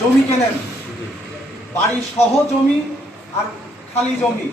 জমি কেনেন? বাড়ি সহ জমি আর খালি জমি।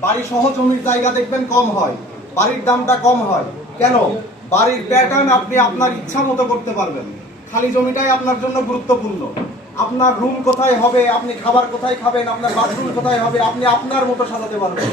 বাড়ি সহ জমির জায়গা দেখবেন কম হয়। বাড়ির দামটা কম হয়। কেন? বাড়ির প্যাটার্ন আপনি আপনার ইচ্ছা মতো করতে পারবেন। খালি জমিটাই আপনার জন্য গুরুত্বপূর্ণ। আপনার রুম কোথায় হবে? আপনি খাবার কোথায় খাবেন? আপনার বাথরুম কোথায় হবে? আপনি আপনার মতো সাজাতে পারবেন।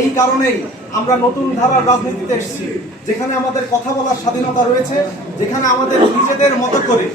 এই কারণেই আমরা নতুন ধারার রাজনীতিতে এসেছি। যেখানে আমাদের কথা বলার স্বাধীনতা রয়েছে, যেখানে আমাদের নিজেদের মতো করে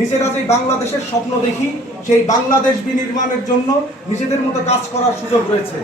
নিজেরা যে বাংলাদেশের স্বপ্ন দেখি, সেই বাংলাদেশ বিনির্মাণের জন্য নিজেদের মতো কাজ করার সুযোগ রয়েছে।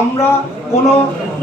আমরা কোনো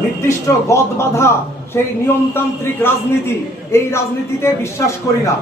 নির্দিষ্ট গদ বাধা, সেই নিয়মতান্ত্রিক রাজনীতি, এই রাজনীতিতে বিশ্বাস করি না।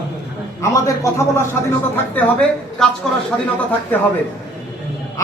আমাদের কথা বলার স্বাধীনতা থাকতে হবে, কাজ করার স্বাধীনতা থাকতে হবে।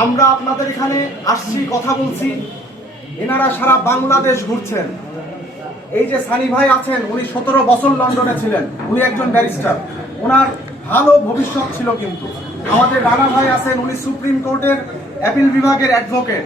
আমরা আপনাদের এখানে আসছি, কথা বলছি। এনারা সারা বাংলাদেশ ঘুরছেন। এই যে সানি ভাই আছেন, উনি সতেরো বছর লন্ডনে ছিলেন, উনি একজন ব্যারিস্টার। ওনার ভালো ভবিষ্যৎ ছিল কিন্তু। আমাদের রানা ভাই আছেন, উনি সুপ্রিম কোর্টের অ্যাপিল বিভাগের অ্যাডভোকেট।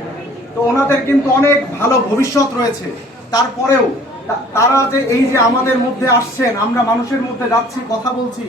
তো ওনাদের কিন্তু অনেক ভালো ভবিষ্যৎ রয়েছে। তারপরেও তারা যে এই যে আমাদের মধ্যে আসছেন, আমরা মানুষের মধ্যে যাচ্ছি, কথা বলছি,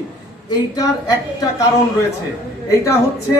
এইটার একটা কারণ রয়েছে। এইটা হচ্ছে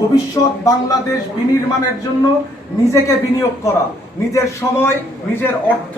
ভবিষ্যৎ বাংলাদেশ বিনির্মাণের জন্য নিজেকে বিনিয়োগ করা। নিজের সময়, নিজের অর্থ,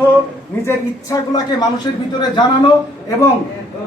নিজের ইচ্ছাগুলোকে মানুষের ভিতরে জানানো এবং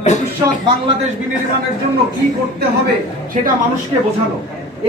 ভবিষ্যৎ বাংলাদেশ বিনির্মাণের জন্য কি করতে হবে সেটা মানুষকে বোঝানো।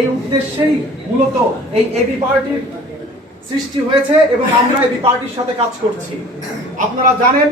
এই উদ্দেশ্যেই মূলত এই এবি পার্টির সৃষ্টি হয়েছে এবং আমরা এবি পার্টির সাথে কাজ করছি। আপনারা জানেন,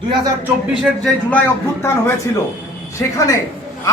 দুই হাজার চব্বিশের যে জুলাই অভ্যুত্থান হয়েছিল, সেখানে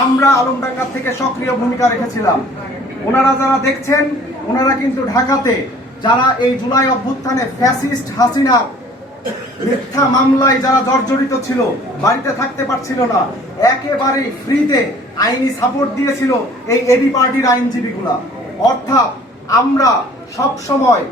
আমরা আলমডাঙ্গা থেকে সক্রিয় ভূমিকা রেখেছিলাম। ওনারা যারা দেখছেন, ওনারা কিন্তু ঢাকাতে যারা এই জুলাই অভ্যুত্থানে ফ্যাসিস্ট হাসিনা মিথ্যা মামলায় যারা জর্জরিত ছিল, বাড়িতে থাকতে পারছিল না। একেবারে ফ্রিতে আইনি সাপোর্ট দিয়েছিল এই এবি পার্টির আইনজীবীগুলা। অর্থাৎ আমরা সব সময়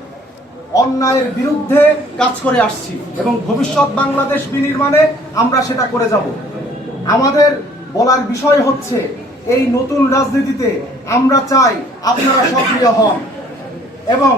অন্যায়ের বিরুদ্ধে কাজ করে আসছি এবং ভবিষ্যৎ বাংলাদেশ বিনির্মাণে আমরা সেটা করে যাব। আমাদের বলার বিষয় হচ্ছে, এই নতুন রাজনীতিতে আমরা চাই আপনারা সক্রিয় হন এবং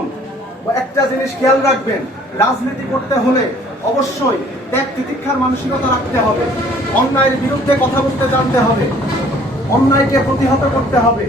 একটা জিনিস খেয়াল রাখবেন, রাজনীতি করতে হলে অবশ্যই ত্যাগ তিতিক্ষার মানসিকতা রাখতে হবে, অন্যায়ের বিরুদ্ধে কথা বলতে জানতে হবে, অন্যায়কে প্রতিহত করতে হবে।